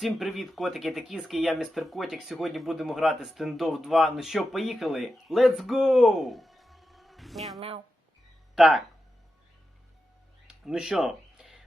Всім привіт, котики та кіски, я містер Котик. Сьогодні будемо грати стендов 2. Ну що, поїхали? Let's go! Мяу-мяу. Так. Ну що,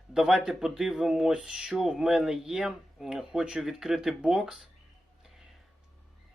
давайте подивимось, що в мене є. Хочу відкрити бокс.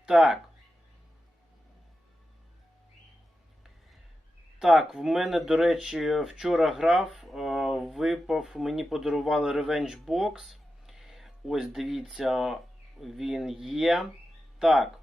Так. Так, в мене, до речі, вчора грав, випав, мені подарували Revenge Box. Ось дивіться, він є. Так.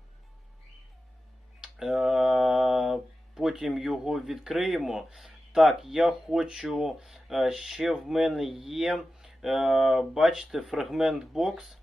Е, потім його відкриємо. Так, я хочу. е, ще в мене є. е, бачите, фрагмент бокс.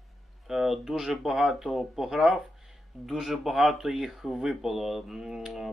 Е, дуже багато пограв, дуже багато їх випало.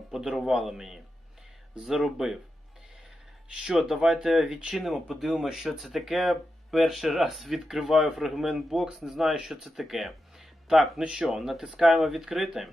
Подарували мені. Заробив. Що, давайте відчинимо, подивимося, що це таке. Перший раз відкриваю фрагмент бокс, не знаю, що це таке. Так, ну що, натискаємо відкрити.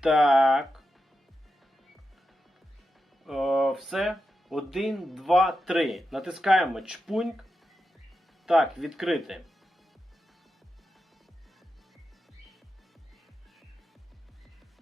Так. Е, все. Один, два, три. Натискаємо чпуньк. Так, відкрити.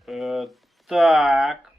Е, так.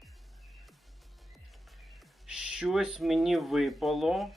Щось мені випало.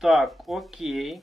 Так, окей.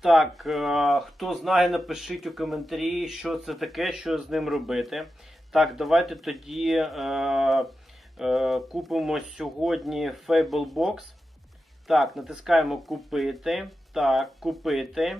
Так, е, хто знає, напишіть у коментарі, що це таке, що з ним робити. Так, давайте тоді е, е, купимо сьогодні Fable Box. Так, натискаємо купити. Так, купити.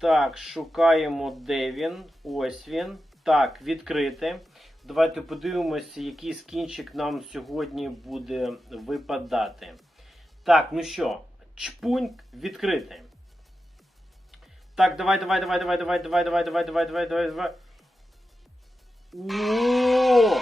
Так, шукаємо, де він. Ось він. Так, відкрити. Давайте подивимося, який скінчик нам сьогодні буде випадати. Так, ну що, чпуньк відкрити. Так, давай, давай, давай, давай, давай, давай, давай, давай, давай, давай, давай, давай. О!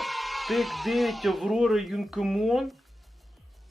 Тек 9 Аврора Юнкемон.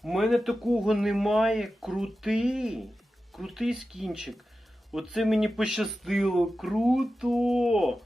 У мене такого немає. Крутий. Крутий скінчик. Оце мені пощастило. Круто!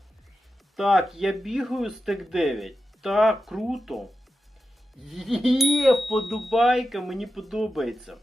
Так, я бігаю з Тек 9. Так, круто. Є, вподобайка, мені подобається.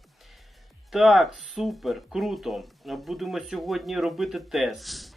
Так, супер, круто. Будемо сьогодні робити тест.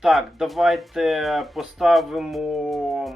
Так, давайте поставимо.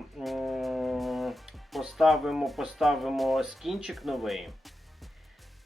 Поставимо, поставимо скінчик новий.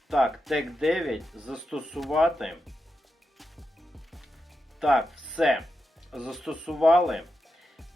Так, тег 9 застосувати. Так, все. Застосували.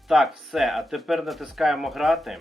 Так, все. А тепер натискаємо грати.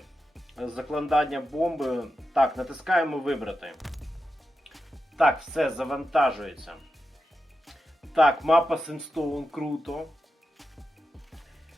Закладання бомби. Так, натискаємо вибрати. Так, все, завантажується. Так, мапа Сенстоун круто.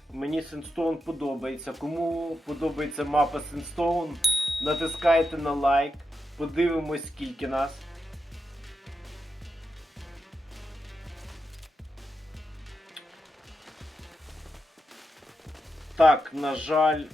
Мені Сенстоун подобається. Кому подобається мапа Сенстоун, натискайте на лайк. Подивимось, скільки нас. Так, на жаль,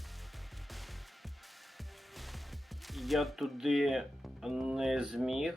я туди не зміг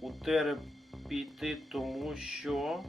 у Тере піти, тому що.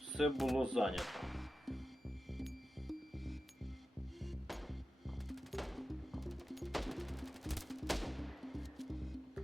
Все було зайнято.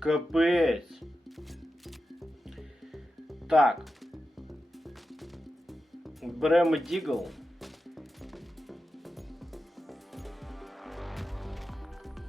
Капець. Так. Беремо Дігл.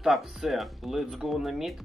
Так, все, let's go на мід.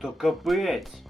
То капець.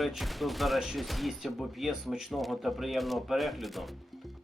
Речі, хто зараз щось їсть або п'є смачного та приємного перегляду,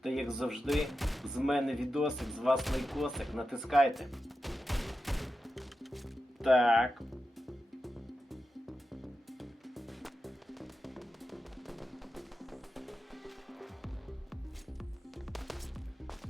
та як завжди, з мене відосик, з вас лайкосик, натискайте. Так.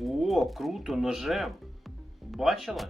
О, круто, ножем. Бачили?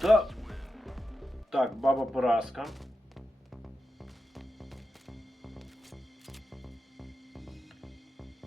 Та. Так, баба поразка.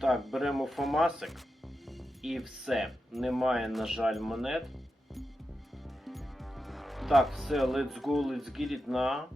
Так, беремо Фомасик. І все. Немає, на жаль, монет. Так, все, let's go, let's get it на.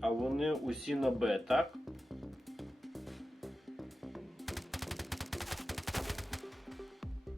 А вони усі на Б, так?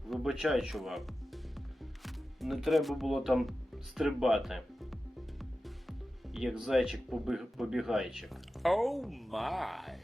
Вибачай, чувак. Не треба було там стрибати. Як зайчик побіг... побігайчик. Oh my.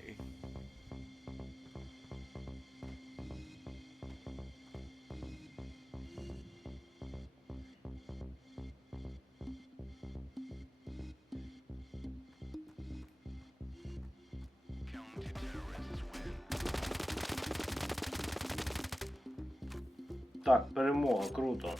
Так, перемога, круто.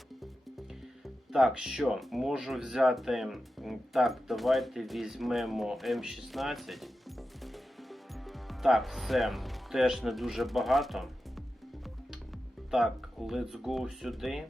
Так, що, можу взяти. Так, давайте візьмемо М16. Так, все, теж не дуже багато. Так, let's go сюди.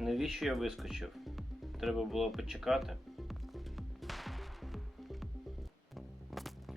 Навіщо я вискочив? Треба було почекати.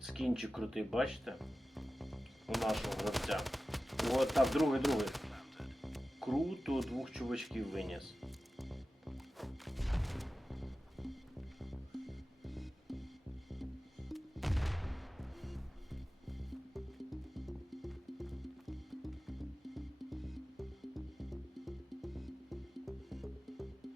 Скінчик крутий, бачите? У нашого гравця. От так, другий, другий. Круто, двох чувачків виніс.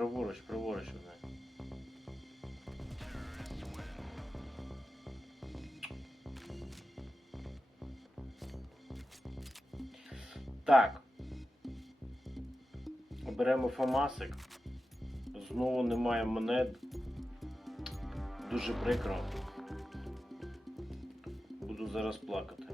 Праворуч, праворуч одне. Так. Беремо фамасик. Знову немає монет. Дуже прикро. Буду зараз плакати.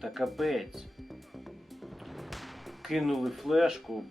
Та капець. Кинули флешку.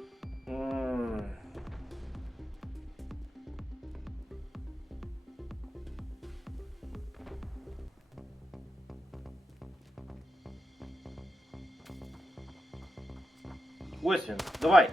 Ось він, давай.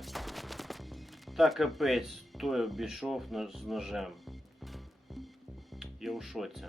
Так, капець, той обійшов з ножем. Я у шоці.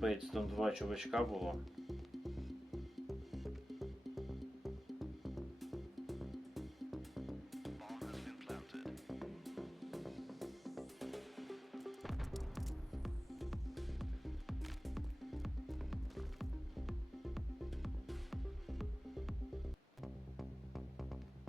Капець, там два чувачка було.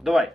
Давай.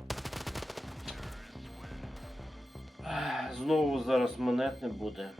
Знову зараз монет не буде.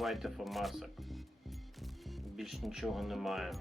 Давайте Фомасик. Більш нічого немає.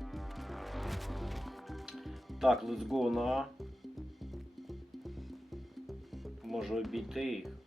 Так, let's go на. Можу обійти їх.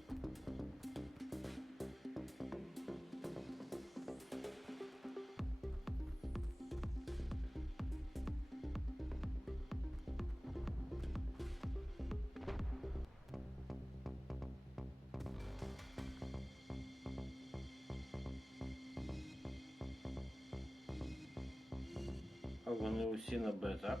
Вони усі на Б, так?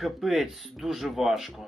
Капець, дуже важко.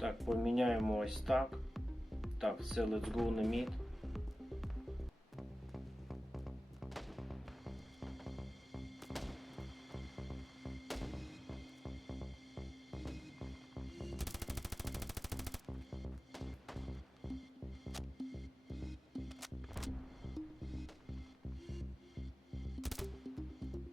Так, поміняємо ось так. Так, все, let's go на мід.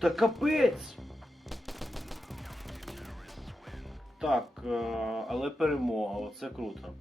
Та капець! Так, е, але перемога, оце круто.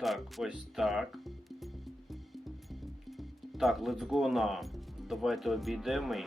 Так, ось так. Так, let's go на. Давайте обійдемо їх.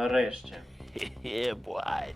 Нарешті. yeah.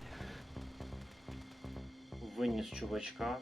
Виніс чувачка.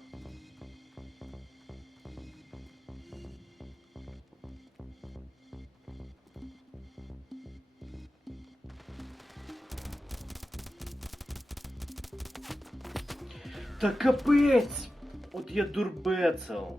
Та капець! От я дурбецел.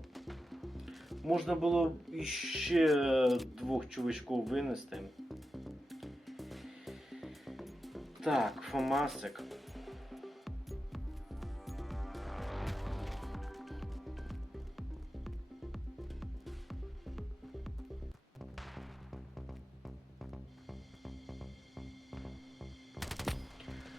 Можна було іще двох чувачків винести. Так, Фомасик.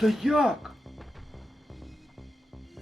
Та як?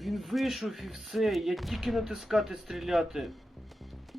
Він вийшов і все, я тільки натискати стріляти.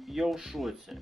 Я у шоці.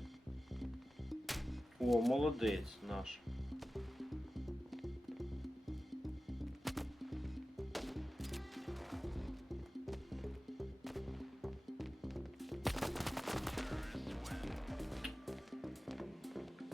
О, молодець наш.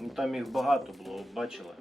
Ну там їх багато було, бачили.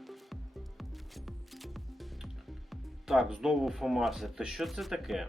Так, знову Фомаси. Та що це таке?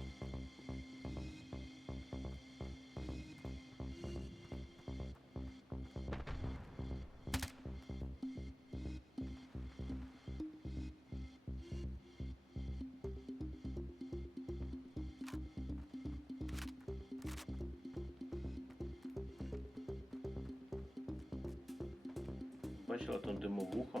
Бачила там димовуха.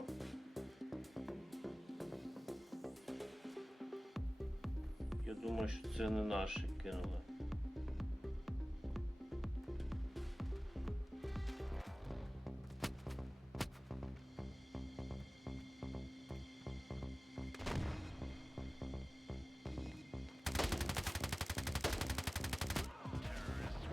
Я думаю, що це не наші кинули.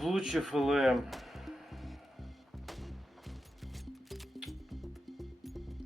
Влучив, але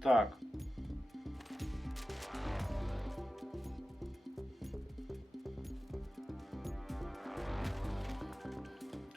Так.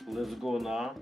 Let's go на.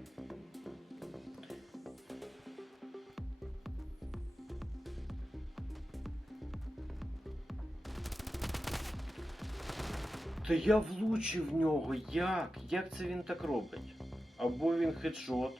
Та я влучив в нього. Як? Як це він так робить? Або він хедшот.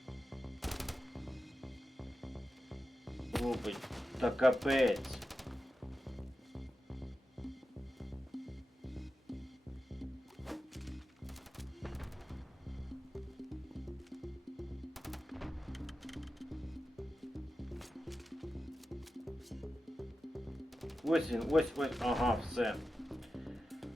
Робить. Та капець. Ось він, ось ось, ага, все.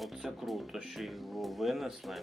Оце круто, що його винесли.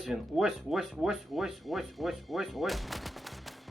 Ось він. Ось, ось, ось, ось, ось, ось, ось, ось.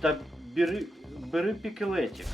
Та бери, бери пікелетик.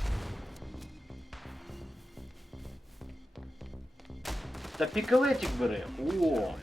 Та пікелетик бери. О!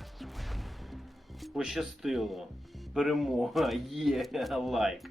Пощастило. Перемога. Є, лайк.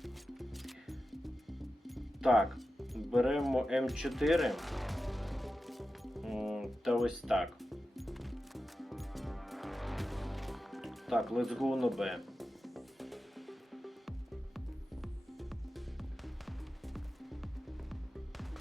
Так, беремо М4. Та ось так. Так, let's go на Б.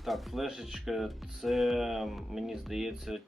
Так, флешечка, це, мені здається,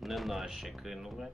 не наші кинули.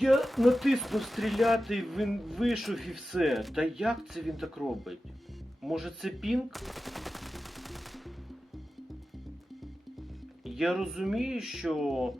Я натиснув стріляти, він вийшов і все. Та як це він так робить? Може це пінг? Я розумію, що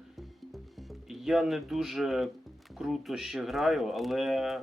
я не дуже круто ще граю, але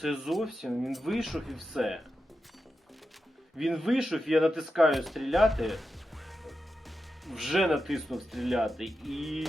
це зовсім він вийшов і все. Він вийшов, я натискаю стріляти, вже натиснув стріляти і,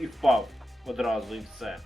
і впав одразу і все.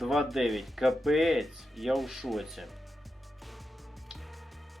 2-9. Капець, я у шоці.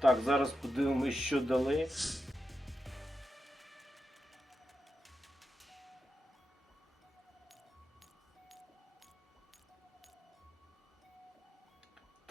Так, зараз подивимось, що дали.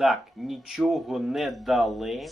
Так, нічого не дали.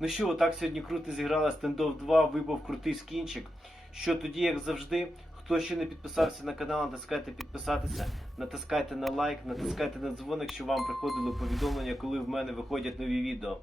Ну що, отак сьогодні круто зіграла Standoff 2, випав крутий скінчик. Що тоді, як завжди, хто ще не підписався на канал, натискайте підписатися, натискайте на лайк, натискайте на дзвоник, щоб вам приходили повідомлення, коли в мене виходять нові відео.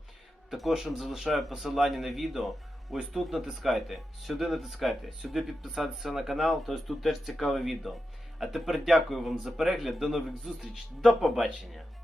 Також вам залишаю посилання на відео. Ось тут натискайте, сюди натискайте, сюди підписатися на канал, то ось тут теж цікаве відео. А тепер дякую вам за перегляд, до нових зустріч, до побачення!